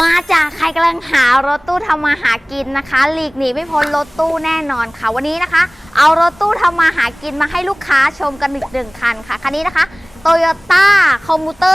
มาจากใครกำลังหารถตู้ทำมาหากินนะคะ หลีกหนีไม่พ้นรถตู้แน่นอนค่ะ วันนี้นะคะ เอารถตู้ทำมาหากินมาให้ลูกค้าชมกันหนึ่งหนึ่งคันค่ะ คันนี้นะคะ Toyota Commuter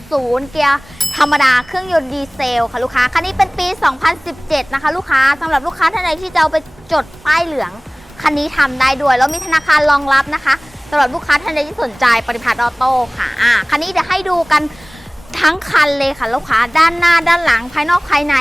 3.0 เกียร์ธรรมดาเครื่องยนต์ดีเซลค่ะลูกค้า คันนี้เป็นปี 2017 นะคะ ลูกค้าสำหรับลูกค้าท่านใดที่จะเอาไปจดป้ายเหลือง คันนี้ทำได้ด้วย แล้วมีธนาคารรองรับนะคะสำหรับลูกค้าท่านใดที่สนใจปฏิพัฒน์ออโต้ค่ะอ่าคันนี้เดี๋ยวให้ดูกัน ทั้งคันเลยค่ะลูกค้าด้านหน้าด้านหลังภายนอกภายใน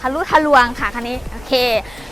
ทะลุทะลวงค่ะคันนี้โอเค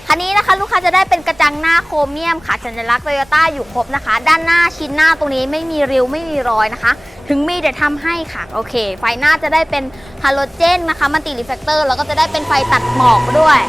คันนี้นะคะลูกค้าจะได้เป็นกระจังหน้าโครเมียมค่ะสัญลักษณ์โตโยต้าอยู่ครบนะคะ ด้านหน้าชิ้นหน้าตรงนี้ไม่มีริ้วไม่มีรอยนะคะ ถึงมีเดี๋ยวทำให้ค่ะโอเค ไฟหน้าจะได้เป็นฮาโลเจนนะคะมันติรีเฟกเตอร์แล้วก็จะได้เป็นไฟตัดหมอกด้วย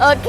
โอเค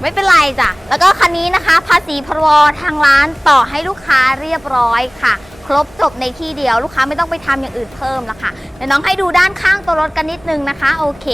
ไม่เป็นไรจ้ะ แล้วก็คันนี้นะคะ ภาษีพรบทางร้านต่อให้ลูกค้าเรียบร้อยค่ะ ครบจบในที่เดียวลูกค้าไม่ต้องไปทำอย่างอื่นเพิ่มแล้วค่ะเดี๋ยวน้องให้ดูด้านข้างตัวรถกันนิดนึงนะคะ โอเค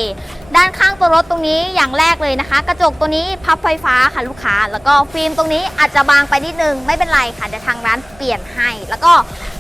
ด้านข้างตัวรถตรงนี้อย่างแรกเลยนะคะ กระจกตัวนี้พับไฟฟ้าค่ะลูกค้า แล้วก็ฟิล์มตรงนี้อาจจะบางไปนิดนึงไม่เป็นไรค่ะเดี๋ยวทางร้านเปลี่ยนให้ แล้วก็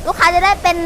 ลูกค้าจะได้เป็น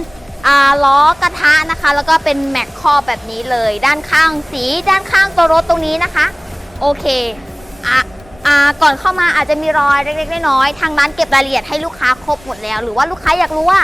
ล้อกระทะนะคะ แล้วก็เป็นแม็กคอแบบนี้เลย ด้านข้างสีด้านข้างตัวรถตรงนี้นะคะ โอเคอะ ก่อนเข้ามาอาจจะมีรอยเล็กๆน้อยๆทางร้านเก็บรายละเอียดให้ลูกค้าครบหมดแล้ว หรือว่าลูกค้าอยากรู้ว่า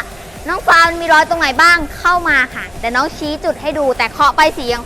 น้องฟาร์มมีรอยตรงไหนบ้างเข้ามาค่ะเดี๋ยวน้องชี้จุดให้ดู แต่เคาะไปสียัง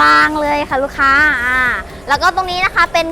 บางๆเลยค่ะลูกค้าอ่าแล้วก็ตรงนี้นะคะเป็น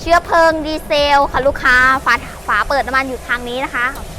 เชื้อเพลิงดีเซลค่ะลูกค้าฝาฝาเปิดน้ำมันอยู่ทางนี้นะคะโอเค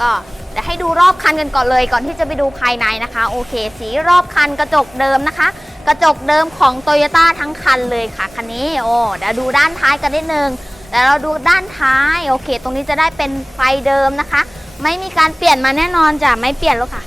ก็เดี๋ยวให้ดูรอบคันกันก่อนเลยก่อนที่จะไปดูภายในนะคะ โอเค สีรอบคันกระจกเดิมนะคะ กระจกเดิมของ t o y ยต้าทั้งคันเลยค่ะคันนี้โอ้เดี๋ยวดูด้านท้ายกันนิดนึงเดี๋ยวเราดูด้านท้ายโอเค ตรงนี้จะได้เป็นไฟเดิมนะคะ ไม่มีการเปลี่ยนมาแน่นอนจ้ะไม่เปลี่ยนแล้วค่ะ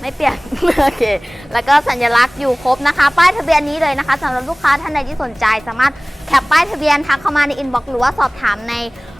ไม่เปลี่ยนโอเค แล้วก็สัญลักษณ์อยู่ครบนะคะ ป้ายทะเบียนนี้เลยนะคะสำหรับลูกค้าท่านใดที่สนใจสามารถแคปป้ายทะเบียนทักเข้ามาในอินบ็อกซ์หรือว่าสอบถามใน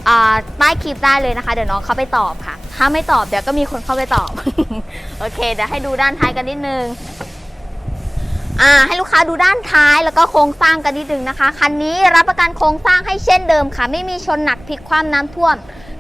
อ่าป้ายคลิปได้เลยนะคะ เดี๋ยวน้องเข้าไปตอบค่ะ ถ้าไม่ตอบเดี๋ยวก็มีคนเข้าไปตอบ โอเค เดี๋ยวให้ดูด้านท้ายกันนิดนึง อ่าให้ลูกค้าดูด้านท้ายแล้วก็โครงสร้างกันนิดนึงนะคะ คันนี้รับประกันโครงสร้างให้เช่นเดิมค่ะ ไม่มีชนหนักพลิกคว่ำน้ำท่วม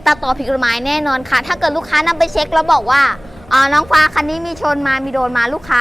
ตัดต่อผิดกฎหมายแน่นอนค่ะ ถ้าเกิดลูกค้านำไปเช็คแล้วบอกว่าอ่าน้องฟ้าคันนี้มีชนมามีโดนมาลูกค้า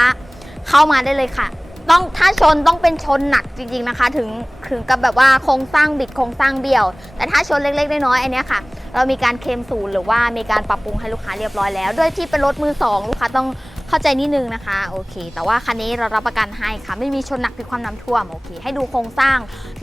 เข้ามาได้เลยค่ะต้องถ้าชนต้องเป็นชนหนักจริงๆนะคะ ถึงถึงกับแบบว่าโครงสร้างบิดโครงสร้างเบี้ยว แต่ถ้าชนเล็กๆน้อยๆอันนี้ค่ะ เรามีการเคลมศูนย์หรือว่ามีการปรับปรุงให้ลูกค้าเรียบร้อยแล้ว ด้วยที่เป็นรถมือสองลูกค้าต้อง เข้าใจนิดนึงนะคะโอเค แต่ว่าคันนี้เรารับประกันให้ค่ะ ไม่มีชนหนักพิดความน้ำท่วมโอเค ให้ดูโครงสร้าง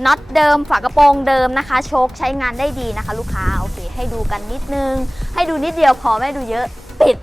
น็อตเดิมฝากระโปรงเดิมนะคะโชคใช้งานได้ดีนะคะ ลูกค้าโอเค ให้ดูกันนิดนึง ให้ดูนิดเดียวพอไม่ดูเยอะปิด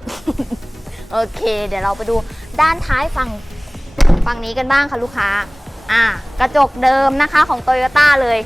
โอเค เดี๋ยวเราไปดูด้านท้ายฝั่งฝั่งนี้กันบ้างค่ะลูกค้าอ่ากระจกเดิมนะคะของ t o y ยต้าเลย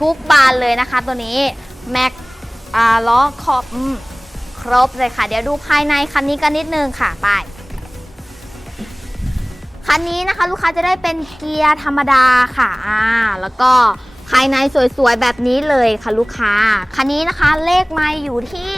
ทุกบานเลยนะคะ ตัวนี้แม็กอ่าล้อขอบครบเลยค่ะ เดี๋ยวดูภายในคันนี้กันนิดนึงค่ะ ไป คันนี้นะคะลูกค้าจะได้เป็นเกียร์ธรรมดาค่ะอ่าแล้วก็ภายในสวยๆแบบนี้เลยค่ะลูกค้า คันนี้นะคะเลขไม่อยู่ที่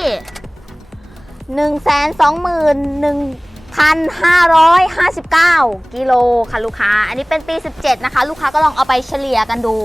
121,559 กิโลค่ะลูกค้า อันนี้เป็นปี 17 นะคะ ลูกค้าก็ลองเอาไปเฉลี่ยกันดู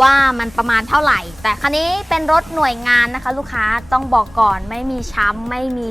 ว่ามันประมาณเท่าไหร่ แต่คันนี้เป็นรถหน่วยงานนะคะ ลูกค้าต้องบอกก่อนไม่มีช้ำไม่มี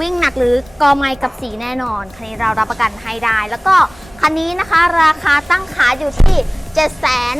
วิ่งหนักหรือกอไม้กับสีแน่นอน คันนี้เรารับประกันให้ได้ แล้วก็ คันนี้นะคะราคาตั้งขายอยู่ที่7 0 0 0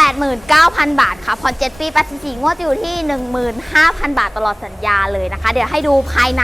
89,000 บาทค่ะ ผ่อน 7 ปี 84 งวดอยู่ที่ 15,000 บาทตลอดสัญญาเลยนะคะ เดี๋ยวให้ดูภายใน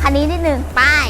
คันนี้นิดนึงป้าย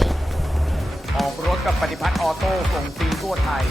ออกรถกับปฏิพัฒน์ออโต้ส่งฟรีทั่วไทย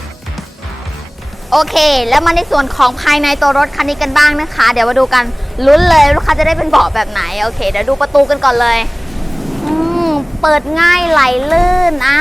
โอเค แล้วมาในส่วนของภายในตัวรถคันนี้กันบ้างนะคะ เดี๋ยวมาดูกันลุ้นเลยลูกค้าจะได้เป็นเบาะแบบไหน โอเค เดี๋ยวดูประตูกันก่อนเลยอืม เปิดง่ายไหลลื่นอ่า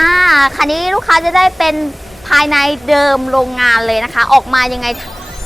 คันนี้ลูกค้าจะได้เป็นภายในเดิมโรงงานเลยนะคะ ออกมายังไง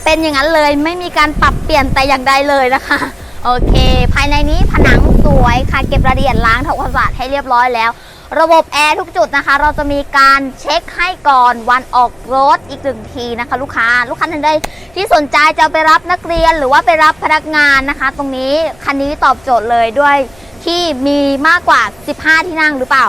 เป็นอย่างนั้นเลย ไม่มีการปรับเปลี่ยนแต่อย่างใดเลยนะคะ โอเค ภายในนี้ผนังสวยค่ะเก็บรายละเอียดล้างทำความสะอาดให้เรียบร้อยแล้ว ระบบแอร์ทุกจุดนะคะ เราจะมีการเช็คให้ก่อนวันออกรถอีกหนึ่งทีนะคะ ลูกค้าลูกค้าท่านใดที่สนใจจะไปรับนักเรียนหรือว่าไปรับพนักงานนะคะ ตรงนี้คันนี้ตอบโจทย์เลยด้วย ที่มีมากกว่า 15 ที่นั่งหรือเปล่า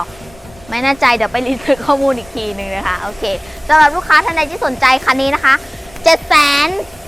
ไม่แน่ใจเดี๋ยวไปรีเสิร์ชข้อมูลอีกทีหนึ่งนะคะ โอเคสำหรับลูกค้าท่านใดที่สนใจคันนี้นะคะ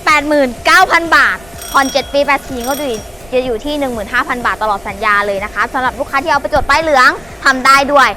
789,000 บาท ผ่อน 7 ปี84ก็จะอยู่จะอยู่ที่ 15,000 บาทตลอดสัญญาเลยนะคะสำหรับลูกค้าที่เอาไปจดป้ายเหลืองทำได้ด้วย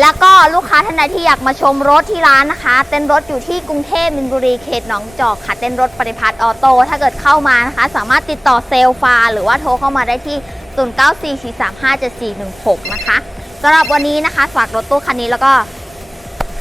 แล้วก็ลูกค้าท่านใดที่อยากมาชมรถที่ร้านนะคะ เต้นรถอยู่ที่กรุงเทพมินบุรีเขตหนองจอกค่ะ เต้นรถปฏิพัฒน์ออโต้ถ้าเกิดเข้ามานะคะ สามารถติดต่อเซลล์ฟาหรือว่าโทรเข้ามาได้ที่ 0944357416 นะคะสำหรับวันนี้นะคะ ฝากรถตู้คันนี้แล้วก็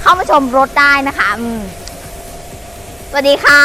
เข้ามาชมรถได้นะคะอืมสวัสดีค่ะ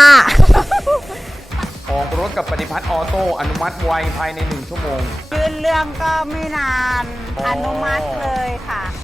ออกรถกับปฏิพัฒน์ออโต้อนุมัติไวภายใน 1 ชั่วโมง ยื่นเรื่องก็ไม่นานอ๋อออนุมัติเลยค่ะ